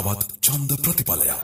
තවත් චන්ද ප්‍රතිඵලයක්.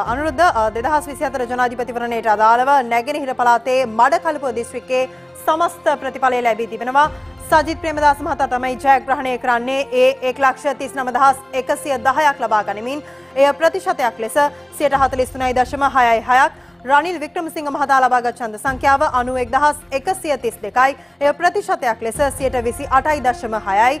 අනුරුද්ධ දෙදහස් විසි අතර ජනාධිපතිවරණයට අදාළව නැගෙනහිර පලාතේ මඩකලපුව දිස්ත්‍රික්කේ සමස්ත ප්‍රතිඵලය ලැබී තිබෙනවා සජිත් ප්‍රේමදාස මහතා තමයි ජයග්‍රහණය කරන්නේ ඒ එක් ලක්ෂ තිස් නමදහස් එකසිය දහයක් ලබා ගනිමින් එය ප්‍රතිශතයක් ලෙස සියට හතලිස්තුනයි දශම හයයි හයක් රනිල් වික්‍රමසිංහ මහතා ලබාගත් ඡන්ද සංඛ්‍යාව 91132යි. එය ප්‍රතිශතයක් ලෙස 28.6යි.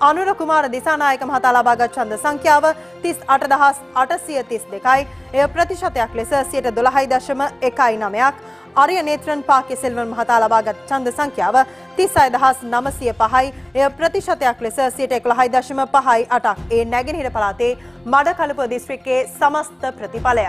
අනුර කුමාර දිසානායක මහතා ලබාගත් ඡන්ද සංඛ්‍යාව 38832යි. එය ප්‍රතිශතයක් ලෙස 12.19ක්. අරිය නේත්‍රන් පාකේ සෙල්වන් මහතා ලබාගත් ඡන්ද සංඛ්‍යාව 36905යි. එය ප්‍රතිශතයක් ලෙස 11.5යි 8ක්. ඒ නැගෙනහිර පළාතේ මඩකලපුව දිස්ත්‍රික්කයේ සමස්ත ප්‍රතිඵලය.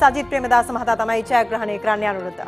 සජිත් ප්‍රේමදාස මහතා තමයි ජයග්‍රහණය කරන්න අනුරත.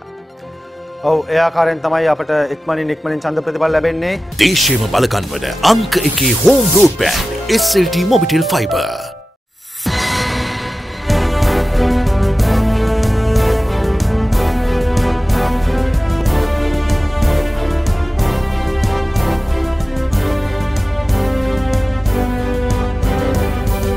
ඔව් එයාකාරයෙන් තමයි අපට ඉක්මනින් ඉක්මනින් ඡන්ද ප්‍රතිඵල ලැබෙන්නේ. දේශීයම බලකන් වන අංක එකේ home broadband SLT Mobitel fibre